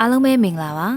အားလုံးပဲမင်္ဂလာပါ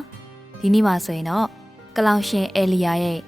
ဒီနေ့မှာဆိုရင်တော့ကလောင်ရှင်အဲလီယာရဲ့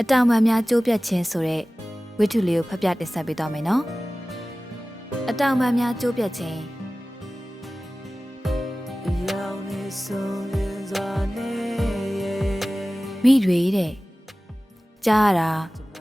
အတောင်ပံများကျိုးပြတ်ခြင်းဆိုတဲ့ဝိထုလေးကိုဖတ်ပြတင်ဆက်ပေးသွားမယ်နော်အတောင်ပံများကျိုးပြတ်ခြင်းရောင်နေဆုံးရင်စွာနေရဲ့မိတွေတဲ့ကြားရတာ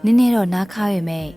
နည်းနည်းတော့နားခါရမယ်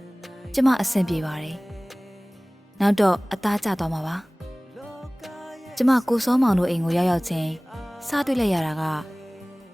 ကျမအဆင်ပြေပါတယ်နောက်တော့အသားကျသွားမှာပါကျမကိုစောမောင်တို့အိမ်ကိုရောက်ရောက်ချင်း စားတွေ့လိုက်ရတာက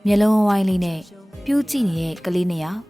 မျက်လုံးဝိုင်းလေးနဲ့ပြူးကြည့်နေတဲ့ကလေးနှစ်ယောက်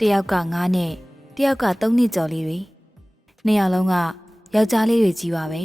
တယောက်က9နှစ်တယောက်က3နှစ်ကျော်လေးတွေနှစ်ယောက်လုံးကယောက်ျားလေးတွေကြီးပါပဲ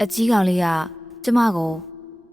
အကြီးကောင်လေးကကျမကို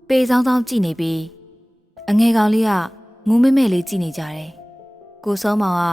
ပေဆောင်ဆောင်ကြည့်နေပြီးအငယ်ကောင်လေးကငူးမဲမဲလေးကြည့်နေကြတယ်။ကိုစောမောင်က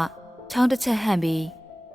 ချောင်းတစ်ချက်ဟန့်ပြီး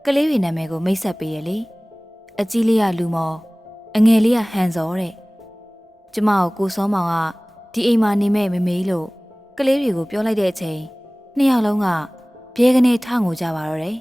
ကလေးတွေနာမည်ကိုမိတ်ဆက်ပေးရလေ။အကြီးလေးကလူမော်အငယ်လေးကဟန်စောတဲ့။ကျမကိုကိုစောမောင်က ဒီအိမ်မှာနေမဲ့မမေးလို့ကလေးတွေကိုပြောလိုက်တဲ့အချိန်နှစ်ယောက်လုံးကဘဲကနေထငိုကြပါတော့တယ်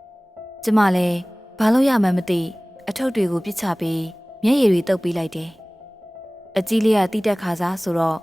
။ကျမလည်းဘာလို့ရမှန်းမသိအထုပ်တွေကိုပြစ်ချပြီးမျက်ရည်တွေတုပ်ပေးလိုက်တယ်။အကြီးလေးကတိတက်ခါစားဆိုတော့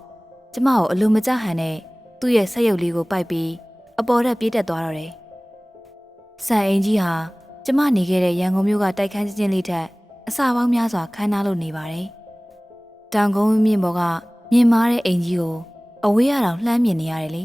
ကျမကိုအလိုမကျဟန်နဲ့သူ့ရဲ့ဆက်ရုပ်လေးကိုပိုက်ပြီးအပေါ်ထက်ပြေးတက်သွားတော့တယ်။ဆန်အင်ကြီးဟာကျမနေခဲ့တဲ့ရန်ကုန်မြို့ကတိုက်ခန်းချင်းချင်းလေးထက်အစာပေါင်းများစွာခန်းနားလို့နေပါတယ်။တောင်ကုန်းမြင့်ပေါ်က မြင်မာတဲ့အိမ်ကြီးကိုအဝေးရအောင်လှမ်းမြင်နေရတယ်လေ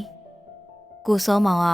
။ကိုစောမောင်က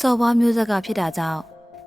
စော်ဘွားမျိုးဆက်ကဖြစ်တာကြောင့်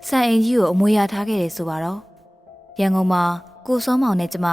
ဆန်အင်ကြီးကိုအမွေရထားခဲ့တယ်ဆိုပါတော့။ရန်ကုန်မှာကိုစောမောင်နဲ့ကျမ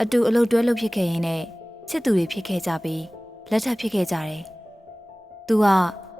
အတူအလုပ်တွဲလုပ်ဖြစ်ခဲ့ရင်နဲ့ချစ်သူတွေဖြစ်ခဲ့ကြပြီးလက်ထပ်ဖြစ်ခဲ့ကြတယ်။သူက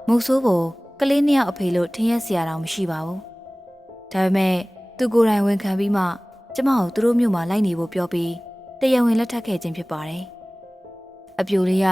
မုတ်ဆိုးကိုကလေးနှစ်ယောက်အဖေလို့ထင်ရက်စရာတောင်မရှိပါဘူး။ဒါပေမဲ့သူကိုယ်တိုင်ဝန်ခံပြီးမှကျမကိုသူတို့မျိုးမှာလိုက်နေဖို့ပြောပြီးတရားဝင်လက်ထပ်ခဲ့ခြင်းဖြစ်ပါတယ်။ အပြိုလေးက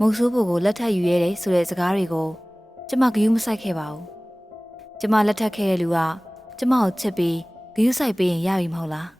မုတ်ဆိုးဘိုကိုလက်ထပ်ယူရဲတယ်ဆိုတဲ့စကားတွေကိုကျမဂယုမဆိုင်ခဲ့ပါဘူး။ကျမလက်ထပ်ခဲ့တဲ့လူကကျမကိုချစ်ပြီးဂယုဆိုင်ပေးရင်ရပြီမဟုတ်လား။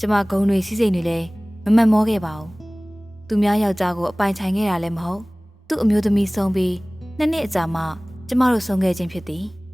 ကျမဂုံတွေစီးစိမ်တွေလည်းမမတ်မောခဲ့ပါဘူး။သူများယောက်ျားကိုအပိုင်ဆိုင်ခဲ့တာလည်းမဟုတ်။သူ့အမျိုးသမီးဆုံးပြီးနှစ်နှစ်အကြာမှကျမတို့ဆုံးခဲ့ခြင်းဖြစ်သည်။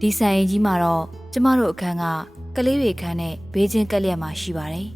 ဒီဆိုင်ရင်ကြီးမှာတော့ကျမတို့အခန်းကကလေးတွေအခန်းနဲ့ဘေးချင်းကက်လျက်မှာရှိပါတယ်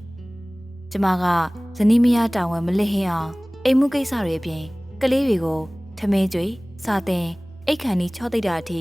။ကျမကဇနီးမယားတောင်ဝဲမလစ်ဟင်းအောင်အိမ်မှုကိစ္စတွေအပြင်ကလေးတွေကိုထမင်းကျွေစာတင်အိတ်ခမ်းနီချော့သိပ်တာအထိ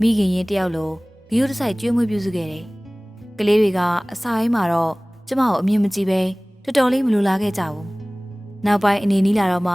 မိခင်ရင်တယောက်လိုဂီယိုတဆိုင်ကျွေးမွေးပြုစုခဲ့တယ်။ကလေးတွေကအစာအိမ်မှာတော့ကျမကိုအမြင်မကြည့်ပဲတော်တော်လေးမလိုလားခဲ့ကြဘူး။နောက်ပိုင်းအနေနီးလာတော့မှ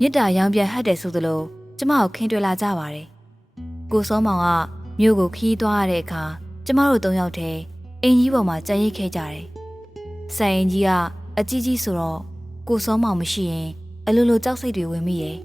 မြစ်တာရောင်ပြန်ဟတ်တယ်ဆိုသလိုကျမကိုခင်းတွေ့လာကြပါတယ်။ကိုစောမောင်က မြို့ကိုခီးသွားရတဲ့အခါကျမတို့သုံးယောက်တည်းအင်ကြီးပေါ်မှာကြံရိတ်ခဲ့ကြတယ်။ဆိုင်အင်ကြီးကအကြီးကြီးဆိုတော့ကိုစောမောင်မရှိရင်အလိုလိုကြောက်စိတ်တွေဝင်မိတယ်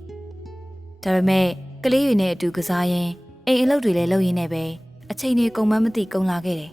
။ဒါပေမဲ့ကလေးတွေနဲ့အတူကစားရင်အိမ်အလုပ်တွေလည်းလုပ်ရင်းနဲ့ပဲအချိန်တွေကုန်မမသိကုန်လာခဲ့တယ်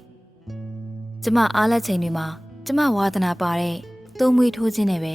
။ကျမအားလက်ချိန်တွေမှာကျမဝါသနာပါတဲ့သုံးမွေးထိုးခြင်းနဲ့ပဲ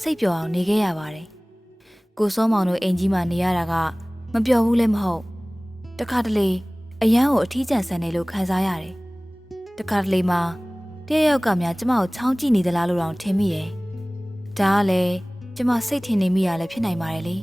စိတ်ပျော်အောင်နေခဲ့ရပါတယ်။ကိုစောမောင်တို့အိမ်ကြီးမှာနေရတာကမပျော်ဘူးလည်းမဟုတ်။တခါတလေ အရန်ကိုအထီးကျန်ဆန်တယ်လို့ခံစားရတယ်။တခါတလေမှာတရက်ယောက်ကများကျမကိုချောင်းကြည့်နေသလားလို့တောင်ထင်မိတယ်။ဒါကလည်းကျမစိတ်ထင်နေမိရလည်းဖြစ်နိုင်ပါတယ်လေ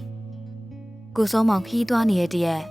။ကိုစောမောင်ခီးသွားနေတဲ့တရက်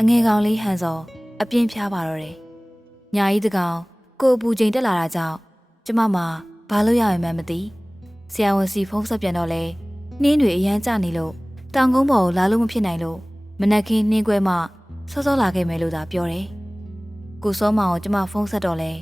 အငယ်ကောင်လေးဟန်စောအပြင်းဖျားပါတော့တယ်။ညာကြီးတကောင်ကိုအပူချိန်တက်လာတာကြောင့်ကျမမှာဘာလို့ရရင်မှန်းမသိဆရာဝန်စီဖုန်းဆက်ပြန်တော့လဲနှင်းတွေအရန်ကျနေလို့တောင်ကုန်းပေါ်ကိုလာလို့မဖြစ်နိုင်လို့မနက်ခင်းနှင်းခွဲမှ စောစောလာခဲ့မယ်လို့သာပြောတယ်ကိုစောမောင်ကိုကျမဖုန်းဆက်တော့လဲ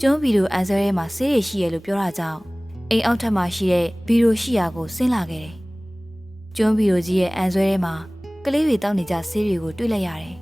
ကျွန်းဗီဒီယိုအန်ဆာထဲမှာဆေးရရှိရလို့ပြောတာကြောင့်အိမ်အောက်ထပ်မှာရှိတဲ့ဗီဒီယိုရှိရာကိုဆင်းလာခဲ့တယ်ကျွန်းဗီဒီယိုကြီးရဲ့အန်ဆွဲထဲမှာကလေးတွေတောက်နေကြဆေးတွေကိုတွေ့လိုက်ရတယ်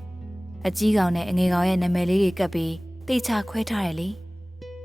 အကြီးကောင်နဲ့အငယ်ကောင်ရဲ့နာမည်လေးတွေကပ်ပြီးတေချာခွဲထားတယ်လေ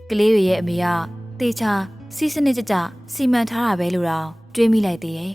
ကလေးတွေရဲ့အမေကတေချာစီးစနစ်ကြကြစီမံထားတာပဲလို့တော့တွေးမိလိုက်သေးတယ်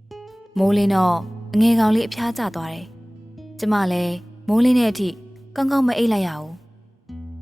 ။မိုးလင်းတော့အငယ်ကောင်လေးအဖျားကျသွားတယ်။ကျမလည်း မိုးလင်းတဲ့အထိကောင်းကောင်းမအိပ်လိုက်ရဘူး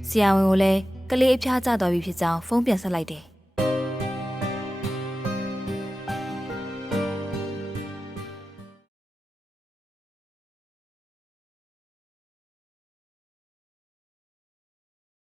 ။ဆရာဝန်ကလည်းကလေးအဖျားကျသွားပြီဖြစ်ကြောင်းဖုန်းပြန်ဆက်လိုက်တယ်